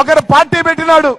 ఒకరు పార్టీ పెట్టినాడు.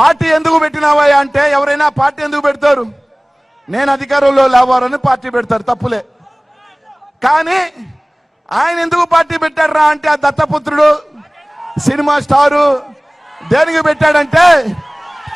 పార్టీ ఎందుకు పెట్టినావా అంటే ఎవరైనా పార్టీ ఎందుకు పెడతారు? నేను అధికారంలో లేవారని పార్టీ పెడతారు తప్పులే. కానీ ఆయన ఎందుకు పార్టీ పెట్టారా అంటే ఆ దత్తపుత్రుడు సినిమా స్టారు దేనికి పెట్టాడంటే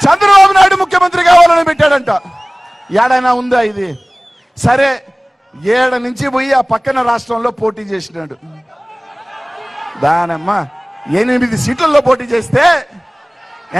చంద్రబాబు నాయుడు ముఖ్యమంత్రి కావాలని పెట్టాడంట. ఏడైనా ఉందా ఇది? సరే ఏడ నుంచి పోయి ఆ పక్కన రాష్ట్రంలో పోటీ చేసినాడు. దానమ్మా ఎనిమిది సీట్లలో పోటీ చేస్తే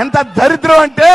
ఎంత దరిద్రం అంటే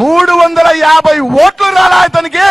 మూడు వందల యాభై ఓట్లు రాలా అతనికి.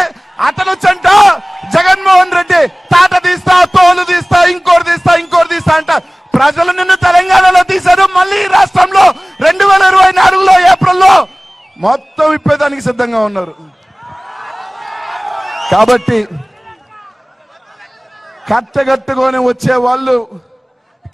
అతను చంట జగన్మోహన్ రెడ్డి తాట తీస్తా తోలు తీస్తా ఇంకోటి తీస్తా ఇంకోటి తీస్తా అంట. ప్రజలు నిన్ను తెలంగాణలో తీశారు మళ్ళీ రాష్ట్రంలో రెండు వేల ఇరవై నాలుగులో ఏప్రిల్లో. మొత్తం విప్పేదానికి సిద్ధంగా ఉన్నారు. కాబట్టి కట్టగట్టుకొని వచ్చే వాళ్ళు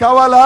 కావాలా?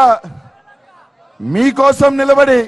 మీకోసం నిలబడి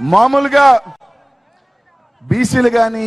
మామూలుగా బీసీలు కానీ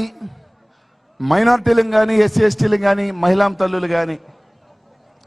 మైనార్టీలు కానీ ఎస్సీ ఎస్టీలు కానీ మహిళా తల్లులు కానీ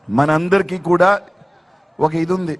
మనందరికీ కూడా ఒక ఇది ఉంది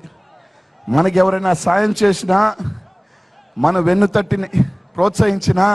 మనకి ఎవరైనా సాయం చేసినా మన వెన్ను తట్టిని ప్రోత్సహించినా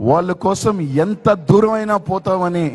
వాళ్ళ కోసం ఎంత దూరమైనా పోతామని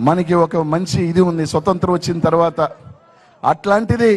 మనకి ఒక మంచి ఇది ఉంది. స్వతంత్రం వచ్చిన తర్వాత అట్లాంటిది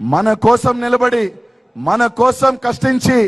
మన కోసం నిలబడి మన కోసం కష్టించి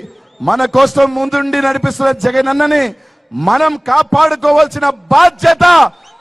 మన కోసం ముందుండి నడిపిస్తున్న జగనన్నని మనం కాపాడుకోవాల్సిన బాధ్యత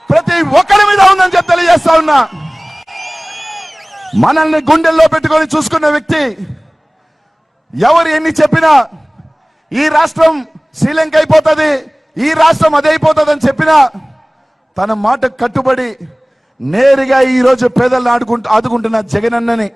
ప్రతి ఒక్కరి మీద ఉందని చెప్పి తెలియజేస్తా ఉన్నా. మనల్ని గుండెల్లో పెట్టుకొని చూసుకున్న వ్యక్తి ఎవరు ఎన్ని చెప్పినా ఈ రాష్ట్రం శ్రీలంక అయిపోతుంది ఈ రాష్ట్రం అదే అయిపోతుంది అని చెప్పినా తన మాట కట్టుబడి నేరుగా ఈ రోజు పేదలను ఆడుకుంటూ ఆదుకుంటున్న జగనన్నని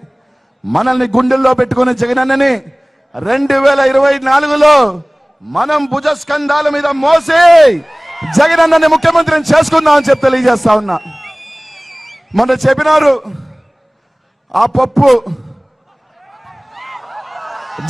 మనల్ని గుండెల్లో పెట్టుకున్న జగనన్నని రెండు వేల ఇరవై నాలుగులో మనం భుజస్కంధాల మీద మోసి జగనన్నని ముఖ్యమంత్రిని చేసుకుందామని చెప్పి తెలియజేస్తా ఉన్నా. మొన్న చెప్పినారు ఆ పప్పు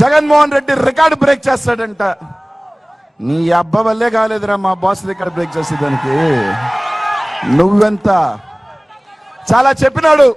జగన్మోహన్ రెడ్డి రికార్డు బ్రేక్ చేస్తాడంట. నీ అబ్బ వల్లే కాలేదురా మా బాస్ రికార్డు బ్రేక్ చేసేదానికి. నువ్వెంత? చాలా చెప్పినాడు.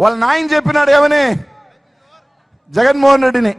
వాళ్ళ నాయన చెప్పినాడు ఏమని? జగన్మోహన్ రెడ్డిని.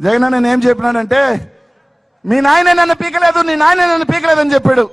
జగన్ నేను ఏం చెప్పినాడంటే మీ నాయన నన్ను పీకలేదు నీ నాయన నన్ను పీకలేదని చెప్పాడు.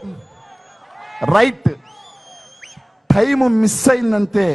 రైట్ టైం మిస్ అయిందంతే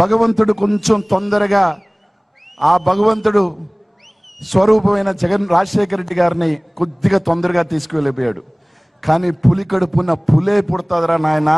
భగవంతుడు కొంచెం తొందరగా ఆ భగవంతుడు స్వరూపమైన జగన్ రాజశేఖర రెడ్డి గారిని కొద్దిగా తొందరగా తీసుకువెళ్ళిపోయాడు. కానీ పులి కడుపున పులే పుడతాదిరా నాయనా.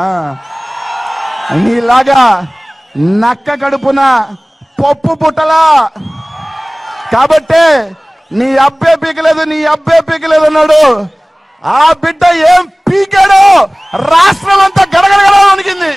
నీలాగా నక్క కడుపున పప్పు పుట్టలా. కాబట్టే నీ అబ్బే పీకలేదు నీ అబ్బే పీకలేదు అన్నాడు. ఆ బిడ్డ ఏం పీకాడో రాష్ట్రం అంతా గడగడగడ వణికింది.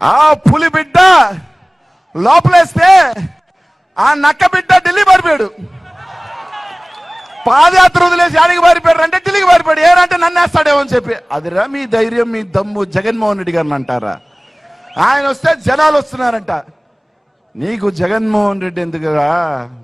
ఆ పులి బిడ్డ లోపలేస్తే ఆ నక్క బిడ్డ ఢిల్లీ పడిపోయాడు. పాదయాత్ర వదిలేసి ఆడికి పారిపోయాడు అంటే ఢిల్లీకి పారిపోయాడు. ఏరంటే నన్ను వేస్తాడేమో అని చెప్పి. అదిరా మీ ధైర్యం మీ దమ్ము జగన్మోహన్ రెడ్డి గారిని అంటారా? ఆయన వస్తే జనాలు వస్తున్నారంట. నీకు జగన్మోహన్ రెడ్డి ఎందుకురా?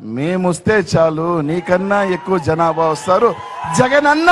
మేము వస్తే చాలు నీకన్నా ఎక్కువ జనాభా వస్తారు. జగన్ అన్న!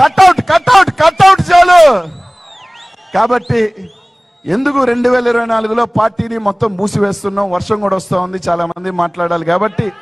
కట్అవుట్ కట్అవుట్ కట్అవుట్ చాలు. కాబట్టి ఎందుకు రెండు వేల ఇరవై నాలుగులో పార్టీని మొత్తం మూసివేస్తున్నాం? వర్షం కూడా వస్తూ ఉంది చాలా మంది మాట్లాడాలి. కాబట్టి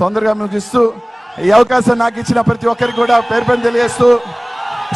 తొందరగా ముగిస్తూ ఈ అవకాశం నాకు ఇచ్చిన ప్రతి ఒక్కరికి కూడా పేరు పని తెలియజేస్తూ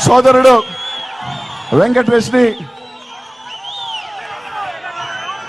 సోదరుడు వెంకటేష్ని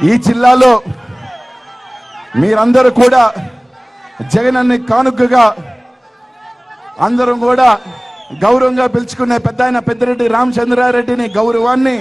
ఈ జిల్లాలో మీరందరూ కూడా జగనన్ని కానుకగా అందరం కూడా గౌరవంగా పిలుచుకునే పెద్ద ఆయన పెద్దిరెడ్డి రామచంద్రారెడ్డిని గౌరవాన్ని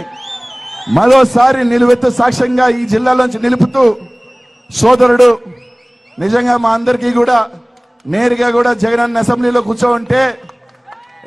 మరోసారి నిలువెత్తు సాక్ష్యంగా ఈ జిల్లాలోంచి నిలుపుతూ సోదరుడు నిజంగా మా అందరికీ కూడా నేరుగా కూడా జగనన్న అసెంబ్లీలో కూర్చోంటే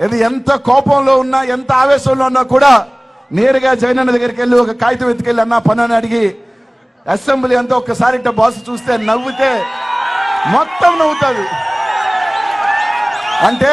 ఇది ఎంత కోపంలో ఉన్నా ఎంత ఆవేశంలో ఉన్నా కూడా నేరుగా జగనన్న దగ్గరికి వెళ్ళి ఒక కాగితం ఎత్తుకెళ్ళి అన్న పని అని అడిగి అసెంబ్లీ అంతా ఒక్కసారి బాస్ చూస్తే నవ్వితే మొత్తం నవ్వుతుంది. అంటే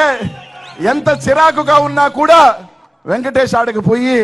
ఎంత చిరాకుగా ఉన్నా కూడా వెంకటేష్ ఆడకు పోయి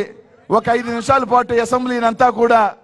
ఒక ఐదు నిమిషాల పాటు అసెంబ్లీని అంతా కూడా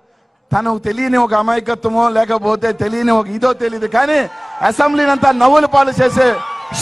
తనకు తెలియని ఒక అమాయకత్వమో లేకపోతే తెలియని ఒక ఇదో తెలియదు కానీ అసెంబ్లీని అంతా నవ్వుల పాలు చేసే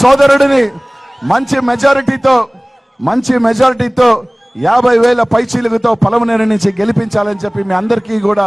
సోదరుడిని మంచి మెజారిటీతో మంచి మెజారిటీతో యాభై వేల పైచీలుగుతో పొలమనేరు నుంచి గెలిపించాలని చెప్పి మీ అందరికీ కూడా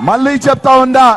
మళ్ళీ చెప్తా ఉందా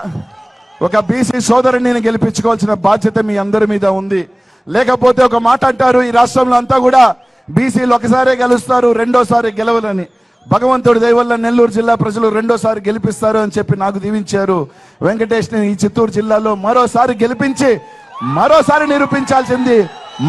ఒక బీసీ సోదరుని గెలిపించుకోవాల్సిన బాధ్యత మీ అందరి మీద ఉంది. లేకపోతే ఒక మాట అంటారు ఈ రాష్ట్రంలో అంతా కూడా బీసీలు ఒకసారే గెలుస్తారు రెండోసారి గెలవలని భగవంతుడి దయవల్ల నెల్లూరు జిల్లా ప్రజలు రెండోసారి గెలిపిస్తారు అని చెప్పి నాకు దీవించారు. వెంకటేష్ని ఈ చిత్తూరు జిల్లాలో మరోసారి గెలిపించి మరోసారి నిరూపించాల్సింది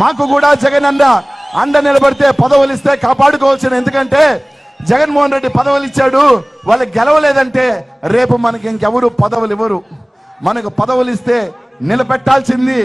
మాకు కూడా జగన్ అన్న. అండ నిలబడితే పదవులు ఇస్తే కాపాడుకోవాల్సిన ఎందుకంటే జగన్మోహన్ రెడ్డి పదవులు ఇచ్చాడు వాళ్ళు గెలవలేదంటే రేపు మనకి ఇంకెవరు పదవులు ఇవ్వరు మనకు పదవులు ఇస్తే నిలబెట్టాల్సింది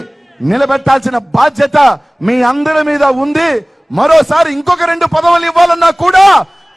నిలబెట్టాల్సిన బాధ్యత మీ అందరి మీద ఉంది. మరోసారి ఇంకొక రెండు పదవులు ఇవ్వాలన్నా కూడా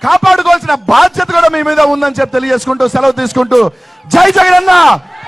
కాపాడుకోవాల్సిన బాధ్యత కూడా మీ మీద ఉందని చెప్పి తెలియజేసుకుంటూ సెలవు తీసుకుంటూ జై జగన్ అన్న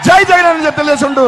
జై జగన్ అని చెప్పి తెలియజేసుకుంటూ